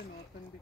से नॉर्थन भी।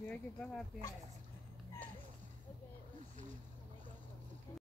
गया कि बस आप